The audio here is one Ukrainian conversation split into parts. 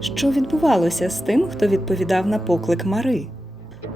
Що відбувалося з тим, хто відповідав на поклик Мари?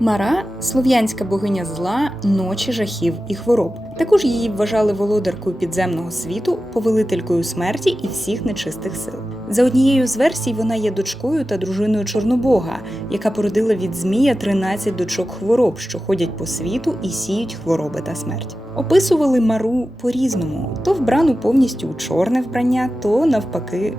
Мара слов'янська богиня зла, ночі, жахів і хвороб. Також її вважали володаркою підземного світу, повелителькою смерті і всіх нечистих сил. За однією з версій, вона є дочкою та дружиною Чорнобога, яка породила від змія 13 дочок хвороб, що ходять по світу і сіють хвороби та смерть. Описували Мару по-різному: то вбрану повністю у чорне вбрання, то навпаки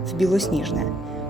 в білосніжне.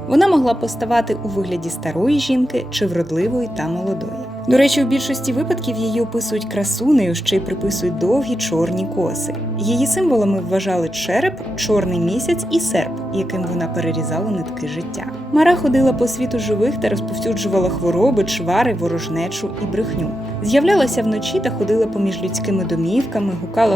Вона могла поставати у вигляді старої жінки чи вродливої та молодої. До речі, у більшості випадків її описують красунею, ще й приписують довгі чорні коси. Її символами вважали череп, чорний місяць і серп, яким вона перерізала нитки життя. Мара ходила по світу живих та розповсюджувала хвороби, чвари, ворожнечу і брехню. З'являлася вночі та ходила поміж людськими домівками, гукала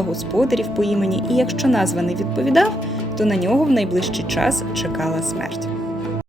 господарів по імені, і якщо назва не відповідав, то на нього в найближчий час чекала смерть.